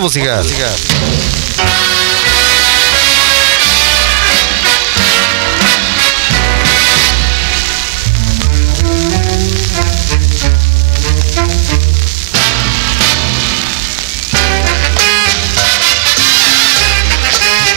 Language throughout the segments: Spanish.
musical.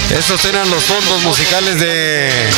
Estos eran los fondos musicales de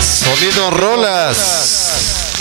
Sonido Rolas.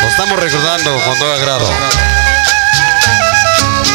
Lo estamos recordando con todo agrado.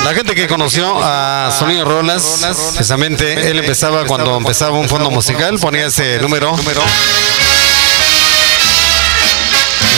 La gente que conoció a Sonido Rolas, precisamente él empezaba cuando empezaba un fondo musical, ponía ese número.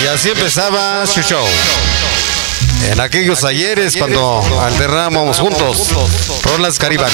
Y así empezaba su show. En aquellos ayeres cuando alternábamos juntos, Rolas Caribán.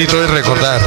Bonito es recordar.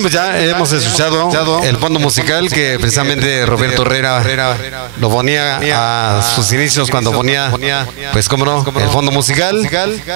Pues ya hemos escuchado el fondo musical que precisamente Roberto Herrera lo ponía a sus inicios cuando ponía, pues cómo no, el fondo musical.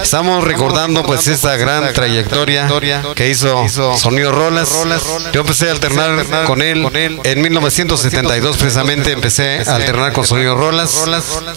Estamos recordando pues esta gran trayectoria que hizo Sonido Rolas. Yo empecé a alternar con él en 1972 precisamente empecé a alternar con Sonido Rolas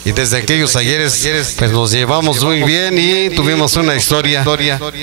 y desde aquellos ayeres pues nos llevamos muy bien y tuvimos una historia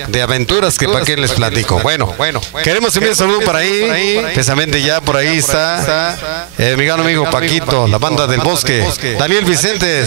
de aventuras que para qué les platico. Bueno, bueno, queremos enviar un saludo para ahí, precisamente ya por ahí está eh, mi gran amigo Paquito, la banda del bosque, Daniel Vicente,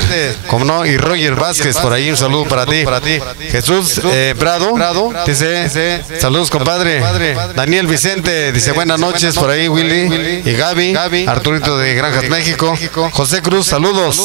como no, y Roger Vázquez por ahí, un saludo para ti, Jesús eh, Prado, dice, saludos compadre, Daniel Vicente, dice buenas noches por ahí Willy y Gaby, Arturito de Granjas México, José Cruz, saludos,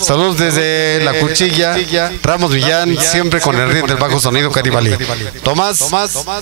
saludos. Desde la cuchilla, Ramos Villán, siempre con el ritmo del bajo sonido Caribalí. Tomás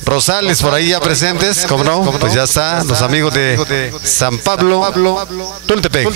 Rosales por ahí ya presentes, como no, pues ya está, los amigos de San Pablo, Tultepec.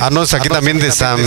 Ah, no, es aquí también de San,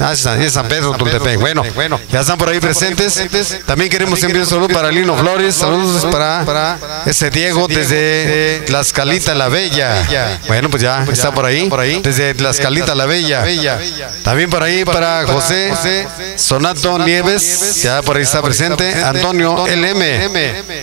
ah, es San Pedro, Tultepec. Bueno, ya están por ahí presentes. También queremos enviar un saludo para Lino Flores, saludos para ese Diego desde Tlaxcalita la Bella. Bueno, pues ya está por ahí, desde Tlaxcalita la Bella. También por ahí para José Sonato Nieves, ya por ahí está presente, Antonio LM.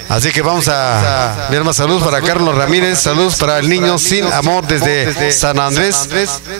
Así que vamos a ver más saludos para Carlos Ramírez, saludos para el niño sin amor desde San Andrés,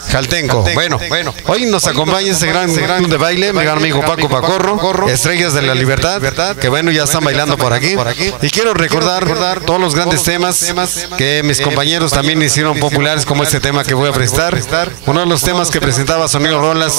Jaltenco. Bueno, hoy nos acompaña ese gran club de baile, mi gran amigo Paco Pacorro, Estrellas de la Libertad, que bueno, ya están bailando por aquí. Y quiero recordar todos los grandes temas que mis compañeros también hicieron populares, como este tema que voy a prestar. Uno de los temas que presentaba Sonido Rolas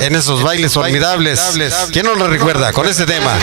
en esos bailes formidables. ¿Quién nos lo recuerda con este tema?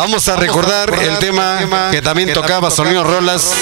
Vamos a recordar el tema que también tocaba Sonido Rolas.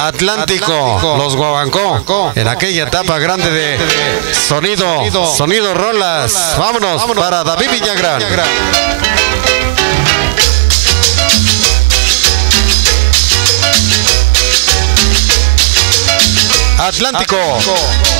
Atlántico, los Guabancó, en aquella etapa grande de sonido, sonido Rolas. Vámonos para David Villagrán. Atlántico.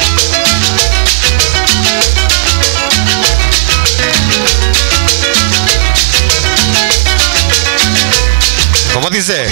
Dice?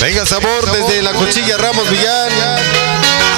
Venga sabor desde la cuchilla Ramos Villán.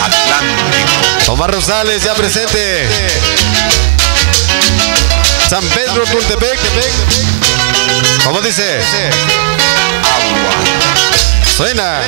Atlántico. Omar Rosales ya presente. San Pedro Tultepec. ¿Cómo dice? Agua. Suena.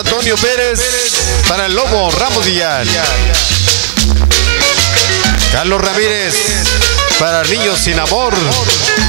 Antonio Pérez para el Lobo Ramos Villar. Carlos Ramírez para Niños Sin Amor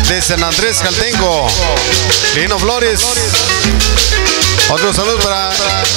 de San Andrés Caltengo. Lino Flores. Otro saludo para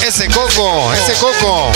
ese Coco, ese Coco.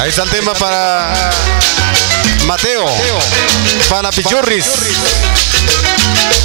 Ahí está el tema para Mateo, para Pichurris.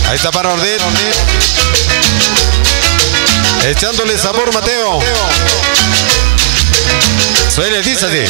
Ahí está para Ordet. Echándole sabor, Mateo. Suena, dice así.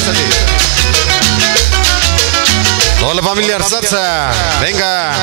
Hola familia Arzatza. Venga.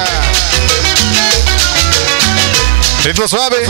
Ritmo suave.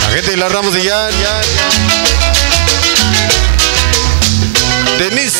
La gente de las Ramos de Yan. Denis.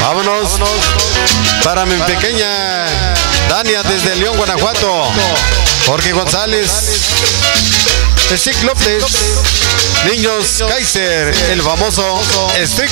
Vámonos. Para mi pequeña Dania desde León, Guanajuato. Jorge González. Stick López. Niños Kaiser, el famoso Stick.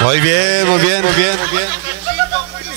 Muy bien, muy bien, muy bien.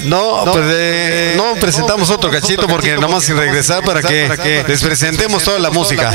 No, pues eh, no presentamos otro cachito porque nomás sin regresar para que les presentemos toda la música.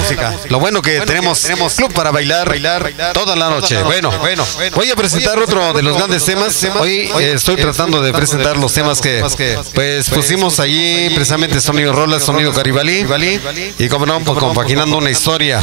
Lo bueno que tenemos tenemos club para bailar bailar toda la noche. Bueno, bueno, voy a presentar otro de los grandes temas. Hoy eh, estoy tratando de presentar los temas que pues pusimos allí precisamente sonido Rolas, sonido Caribalí y como no, pues, compaginando una historia.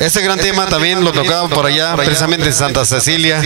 Ese gran tema también lo tocaba por allá precisamente en Santa Cecilia.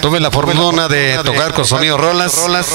Tuve la fortuna de tocar con sonido Rolas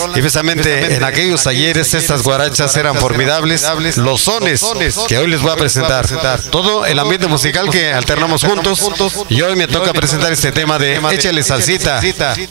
y precisamente en aquellos talleres estas guarachas eran formidables. Los sones que hoy les voy a presentar. Todo el ambiente musical que alternamos juntos. Y hoy me toca presentar este tema de Échale Salsita.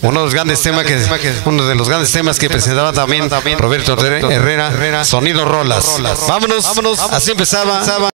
Uno de los grandes temas que, uno de los grandes temas que presentaba también Roberto Herrera, Sonido Rolas. Vámonos. Así empezaba.